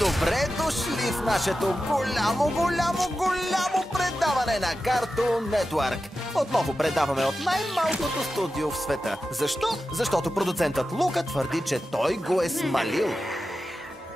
Добре дошли в нашето голямо, голямо, голямо предаване на Cartoon Network. Отново предаваме от най-малкото студио в света. Защо? Защото продуцентът Лука твърди, че той го е смалил.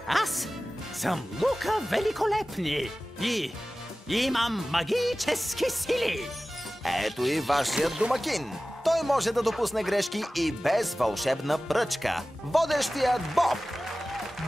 Аз съм Лука Великолепни и имам магически сили. Ето и вашият домакин. Той може да допусне грешки и без вълшебна пръчка. Водещият Боб.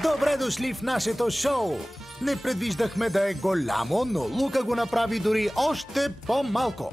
Добре дошли в нашето шоу! Не предвиждахме да е голямо, но Лука го направи дори още по-малко.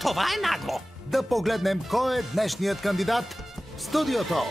Това е нагло. Да погледнем кой е днешният кандидат в студиото.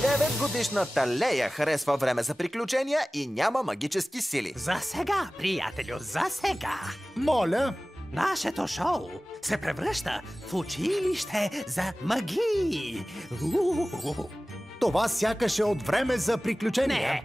9 годишната Лея харесва време за приключения и няма магически сили. За сега, приятелю, за сега. Моля, Нашето шоу се превръща в училище за магии. У-у-у. Това сякаше от време за приключения. Не.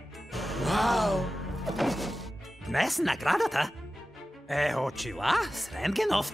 Вау! Днес наградата е очила с рентгенов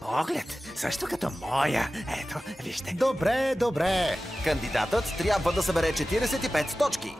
поглед, също като моя. Ето, вижте. Добре, добре. Кандидатът трябва да събере 45 точки.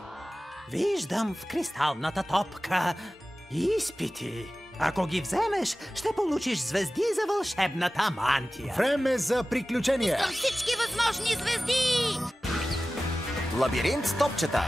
Виждам в кристалната топка изпити. Ако ги вземеш, ще получиш звезди за вълшебната мантия. Време за приключения. Към всички възможни звезди! Лабиринт с топчета.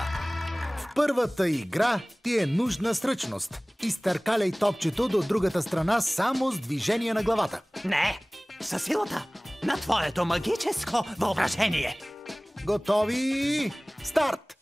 В първата игра ти е нужна сръчност. Изтъркаляй топчето до другата страна само с движение на главата. Не, със силата на твоето магическо въображение. Готови? Старт!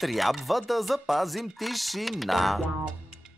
Трябва да запазим тишина.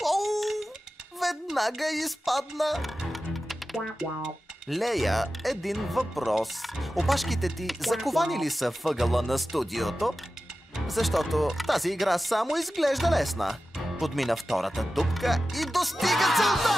Оу, веднага изпадна. Лея, един въпрос. Опашките ти заковани ли са въгъла на студиото? Защото тази игра само изглежда лесна. Подмина втората дупка и достига целта!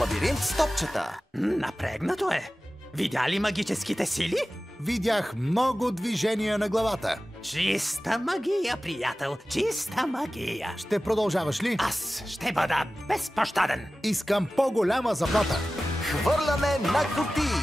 Лабиринт с топчета. Напрегнато е. Видя ли магическите сили? Видях много движения на главата. Чиста магия, приятел, чиста магия. Ще продължаваш ли? Аз ще бъда безпощаден. Искам по-голяма заплата. Хвърляне на кутии.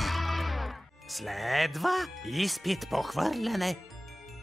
Следва изпит по хвърляне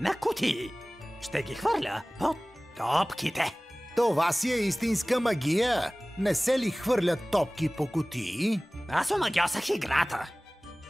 на кутии. Ще ги хвърля по топките. Това си е истинска магия. Не се ли хвърлят топки по кутии? Аз омагьосах играта.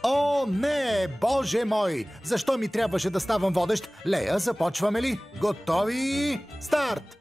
О, не, боже мой! Защо ми трябваше да ставам водещ? Лея, започваме ли? Готови? Старт!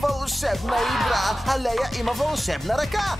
Вълшебна игра! Алея има вълшебна ръка!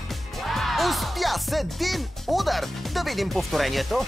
Успя с един удар! Да видим повторението.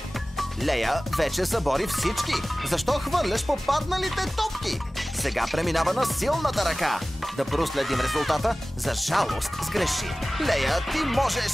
Лея вече събори всички. Защо хвърляш попадналите топки? Сега преминава на силната ръка. Да проследим резултата. За жалост сгреши. Лея, ти можеш!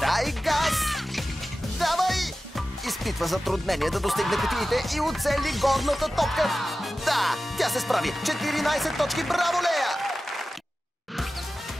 Дай газ! Давай! Изпитва затруднение да достигне кутиите и оцели горната топка. Да, тя се справи. 14 точки. Браво, Лея!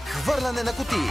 Хвърляне на кутии.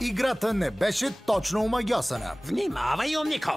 Играта не беше точно омагьосана. Внимавай, умнико!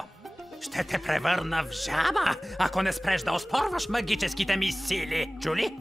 Ще те превърна в жаба, ако не спреш да оспорваш магическите ми сили. Чули?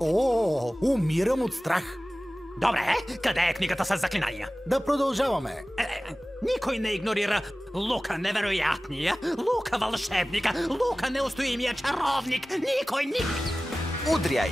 О, умирам от страх. Добре, къде е книгата с заклинания? Да продължаваме. Е, е, никой не игнорира Лука невероятния, Лука вълшебника, Лука неустоимия чаровник. Никой, никой. Удряй!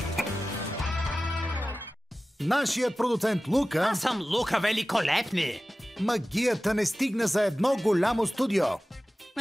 Нашият продуцент Лука, Аз съм Лука Великолепни. магията не стигна за едно голямо студио.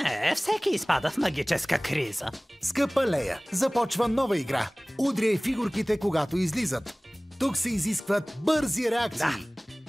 Е, всеки изпада в магическа криза. Скъпа Лея, започва нова игра. Удряй фигурките, когато излизат. Тук се изискват бързи реакции. Да,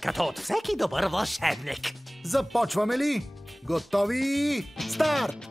като от всеки добър вълшебник. Започваме ли? Готови? Старт!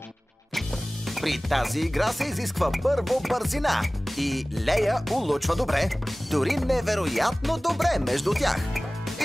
При тази игра се изисква първо бързина. И Лея улучва добре. Дори невероятно добре между тях.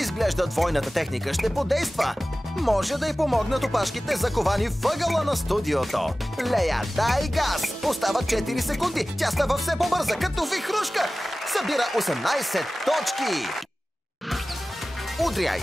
Изглежда двойната техника ще подейства. Може да й помогнат опашките заковани въгъла на студиото. Лея, дай газ! Остава 4 секунди. Тя става все по-бърза, като вихрушка. Събира 18 точки. Удряй!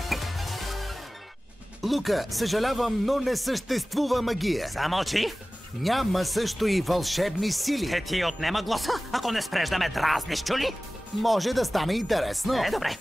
Лука, съжалявам, но не съществува магия. Замълчи. Няма също и вълшебни сили. Ще ти отнема гласа, ако не спреш да ме дразниш, чули? Може да стане интересно. Е, добре.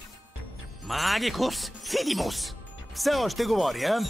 Магикус Фидимус. Все още говоря.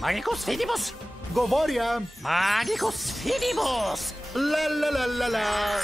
Магикус фидибус! Говоря! Магикус фидибус! Ла-ла-ла-ла-ла!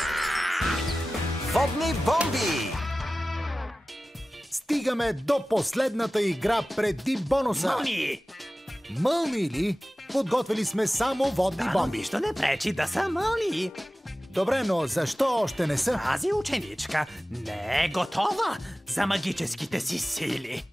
Водни бомби! Стигаме до последната игра преди бонуса. Мълни! Мълни ли? Подготвили сме само водни Да, бомби. нищо не пречи да са мълни. Добре, но защо още не са? Тази ученичка не е готова за магическите си сили.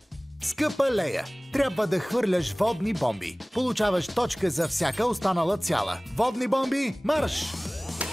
Скъпа Лея, трябва да хвърляш водни бомби. Получаваш точка за всяка останала цяла. Водни бомби, марш!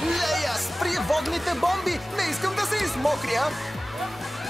Лея, спри водните бомби! Не искам да се измокря!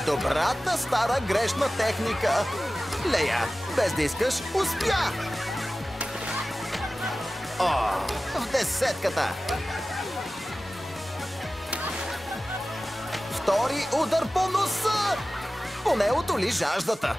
Добрата стара грешна техника! Лея, без да искаш, успя! О, в десетката! Втори удар по носа! Поне отоли жаждата!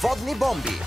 Водни бомби!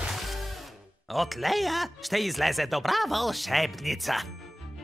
От Лея ще излезе добра вълшебница.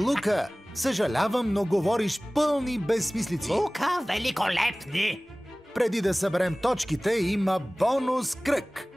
Лука, съжалявам, но говориш пълни безсмислици. Лука великолепни! Преди да съберем точките, има бонус кръг.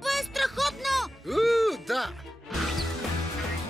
Това е страхотно!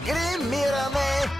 Гримиране!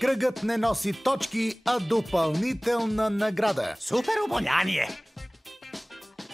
Кръгът не носи точки, а допълнителна награда. Супер обоняние!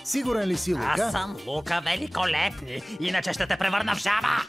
Сигурен ли си, Лука? Аз съм Лука великолепни, иначе ще те превърна в жаба!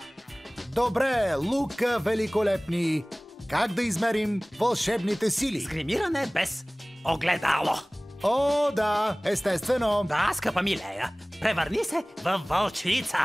Добре, Лука великолепни. Как да измерим вълшебните сили? Гримиране без огледало. О, да, естествено. Да, скъпа ми Лея, превърни се в вълчица.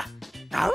Ау!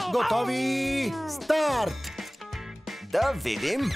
Ау! Готови? Старт! Да видим.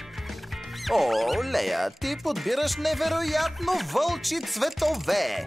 О, Лея, ти подбираш невероятно вълчи цветове.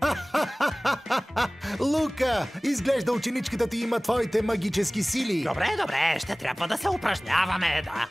Лука, изглежда ученичката ти има твоите магически сили. Добре, добре, ще трябва да се упражняваме, да.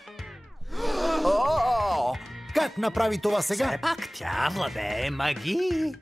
О, Как направи това Все сега? пак тя владее магии.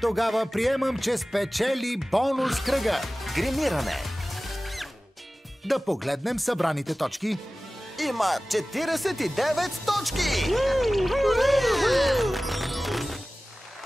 Тогава приемам, че спечели бонус кръга. гримиране. Да погледнем събраните точки. Има 49 точки.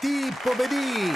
Ти победи!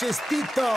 Честито!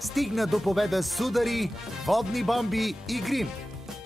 Стигна до победа с удари, водни бомби и грим.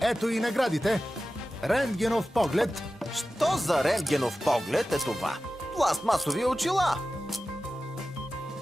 Ето и наградите. Рентгенов поглед, Що за рентгенов поглед е това? Пластмасови очила.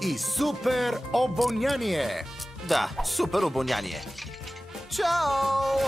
и супер обоняние. Да, супер обоняние. Чао!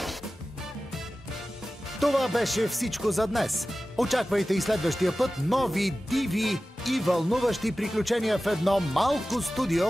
Това беше всичко за днес. Очаквайте и следващия път нови, диви и вълнуващи приключения в едно малко студио,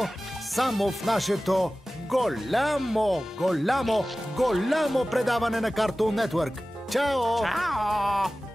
само в нашето голямо, голямо, голямо предаване на Cartoon Network. Чао! Чао!